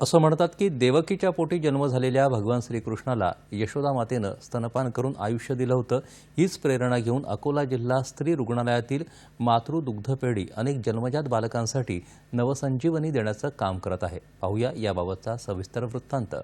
असं म्हणतात की देवकीच्या पोटी जन्म झालेल्या भगवान श्रीकृष्णाला यशोदा मातेनं स्तनपान करून आयुष्य दिलं होतं. हीच प्रेरणा घेऊन अकोला जिल्हा स्त्री रुग्णालयातील मातृदुग्ध पेढी अनेक जन्मजात बालकांसाठी नवसंजीवनी देण्याचं काम करत आहे. पाहूया याबाबतचा सविस्तर वृत्तांत.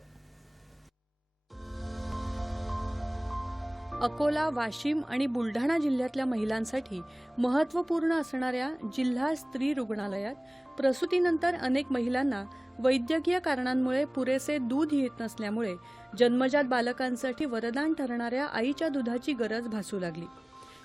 अकोला वाशिम आणि बुलढाणा जिल्ह्यातल्या महिलांसाठी महत्त्वपूर्ण असणाऱ्या जिल्हा स्त्री रुग्णालयात प्रसूतीनंतर अनेक महिलांना वैद्यकीय कारणांमुळे पुरेसे दूध येत नसल्यामुळे जन्मजात बालकांसाठी वरदान ठरणाऱ्या आईच्या दुधाची गरज भासू लागली.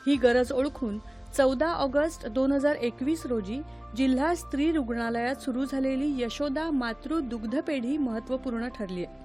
ही गरज ओळखून चौदा ऑगस्ट दोन हजार एकवीस रोजी जिल्हा स्त्री रुग्णालयात सुरू झालेली यशोदा मातृ दुग्ध पेढी महत्त्वपूर्ण ठरली आहे.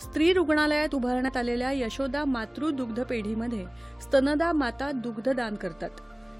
स्त्री रुग्णालयात उभारण्यात आलेल्या यशोदा मातृ दुग्ध पेढीमध्ये स्तनदा माता दुग्धदान करतात.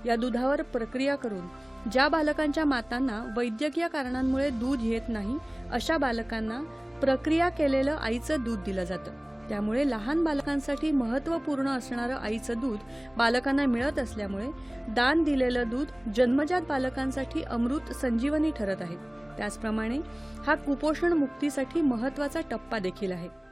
या दुधावर प्रक्रिया करून ज्या बालकांच्या मातांना वैद्यकीय कारणांमुळे दूध येत नाही अशा बालकांना प्रक्रिया केलेलं आईचं दूध दिलं जातं. त्यामुळे लहान बालकांसाठी महत्त्वपूर्ण असणारं आईचं दूध बालकांना मिळत असल्यामुळे दान दिलेलं दूध जन्मजात बालकांसाठी अमृत संजीवनी ठरत आहे. त्याचप्रमाणे हा कुपोषण मुक्तीसाठी महत्त्वाचा टप्पा देखील आहे.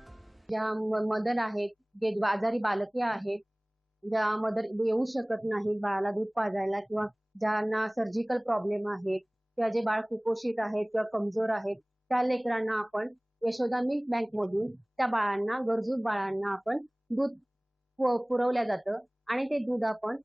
ज्या मदर आहेत जे आजारी बालके आहेत ज्या मदर येऊ शकत नाही बाळाला दूध पाजायला किंवा ज्यांना सर्जिकल प्रॉब्लेम आहेत किंवा जे बाळ कुपोषित आहेत किंवा कमजोर आहेत त्या लेकरांना आपण यशोदा मिल्क बँक मधून त्या बाळांना गरजू बाळांना आपण दूध पुरवल्या जातं. आणि ते दूध आपण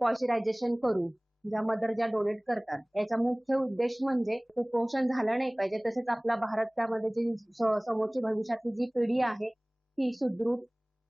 पॉइश्चरायझेशन करू. ज्या मदर ज्या डोनेट करतात याचा मुख्य उद्देश म्हणजे कुपोषण झालं नाही पाहिजे. तसेच आपला भारत त्यामध्ये जी समोरची भविष्यातली जी पिढी आहे ती सुदृढ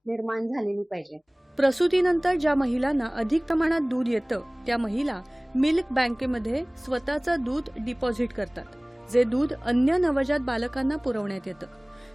निर्माण झालेली पाहिजे. प्रसूतीनंतर ज्या महिलांना अधिक प्रमाणात दूध येतं त्या महिला मिल्क बँकेमध्ये स्वतःचं दूध डिपॉझिट करतात जे दूध अन्य नवजात बालकांना पुरवण्यात येतं.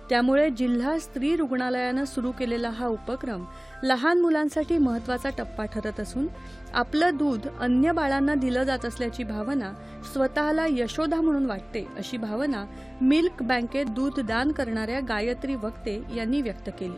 त्यामुळे जिल्हा स्त्री रुग्णालयानं सुरू केलेला हा उपक्रम लहान मुलांसाठी महत्त्वाचा टप्पा ठरत असून आपलं दूध अन्य बाळांना दिलं जात असल्याची भावना स्वतःला यशोदा म्हणून वाटते अशी भावना मिल्क बँकेत दूध दान करणाऱ्या गायत्री वक्ते यांनी व्यक्त केली.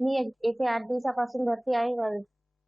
मी येथे आठ दिवसापासून भरती आहे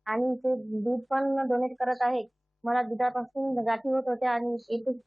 आणि ते दूध पण डोनेट करत आहे. मला दुधापासून गाठी होत होत्या आणि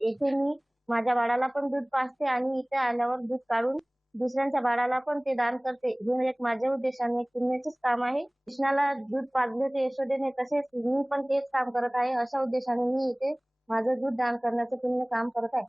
येथे मी माझ्या बाळाला पण दूध पाजते आणि इथे आल्यावर दूध काढून दुसऱ्यांच्या बाळाला पण ते दान करते. हे एक माझ्या उद्देशाने पुण्याचेच काम आहे. कृष्णाला दूध पाजले ते यशोदेने तसेच मी पण तेच काम करत आहे अशा उद्देशाने मी इथे माझं दूध दान करण्याचं पुण्य काम करत आहे.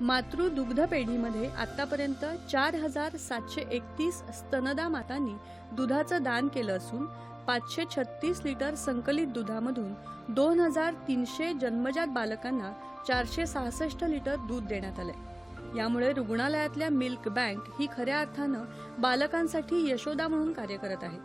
मातृ दुग्ध पेढीमध्ये आतापर्यंत चार हजार सातशे एकतीस स्तनदा मातांनी दुधाचं दान केलं असून पाचशे छत्तीस लिटर संकलित दुधामधून दोन हजार तीनशे जन्मजात बालकांना चारशे सहासष्ट लिटर दूध देण्यात आलंय. यामुळे रुग्णालयातल्या मिल्क बँक ही खऱ्या अर्थानं बालकांसाठी यशोदा म्हणून कार्य करत आहे.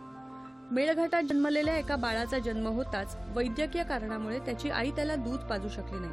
मेळघाटात जन्मलेल्या एका बाळाचा जन्म होताच वैद्यकीय कारणामुळे त्याची आई त्याला दूध पाजू शकली नाही.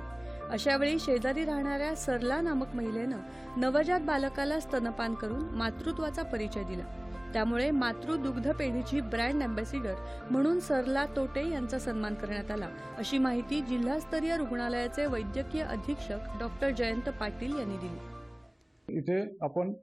अशावेळी शेजारी राहणाऱ्या सरला नामक महिलेनं नवजात बालकाला स्तनपान करून मातृत्वाचा परिचय दिला. त्यामुळे मातृ दुग्ध पेढीची ब्रँड अँबॅसिडर म्हणून सरला तोटे यांचा सन्मान करण्यात आला. अशी माहिती जिल्हास्तरीय रुग्णालयाचे वैद्यकीय अधीक्षक डॉक्टर जयंत पाटील यांनी दिली. इथे आपण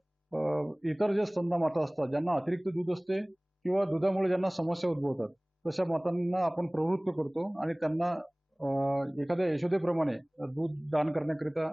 इतर जे स्तनदा माता असतात ज्यांना अतिरिक्त दूध असते किंवा दुधामुळे ज्यांना समस्या उद्भवतात तशा मातांना आपण प्रवृत्त करतो आणि त्यांना एखाद्या यशोदेप्रमाणे दूध दान करण्याकरिता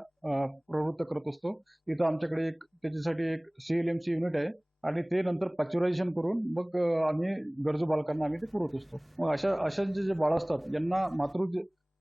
प्रवृत्त करत असतो. इथं आमच्याकडे एक त्याच्यासाठी एक C L M C unit आहे. आणि ते नंतर पॅच्युरायझेशन करून मग आम्ही गरजू बालकांना आम्ही ते पुरवत असतो. मग अशा अशा जे जे बाळ असतात यांना मातृ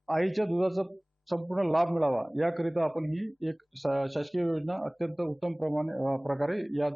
आईच्या दुधाचा संपूर्ण लाभ मिळावा याकरिता आपण ही एक शा- शासकीय योजना अत्यंत उत्तम प्रमाणे प्रकारे या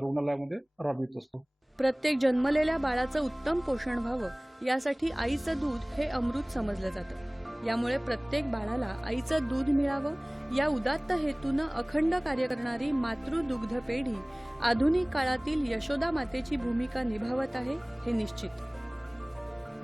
रुग्णालयामध्ये राबवित असतो. प्रत्येक जन्मलेल्या बाळाचं उत्तम पोषण व्हावं यासाठी आईचं दूध हे अमृत समजलं जातं. यामुळे प्रत्येक बाळाला आईचं दूध मिळावं. या उदात्त हेतूनं अखंड कार्य करणारी मातृ दुग्ध पेढी आधुनिक काळातील यशोदा मातेची भूमिका निभावत आहे हे निश्चित.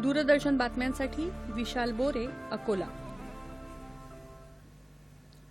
दूरदर्शन बातम्यांसाठी विशाल बोरे अकोला.